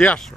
Yes, sir.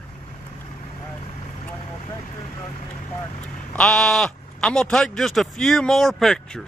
Uh, I'm gonna take just a few more pictures.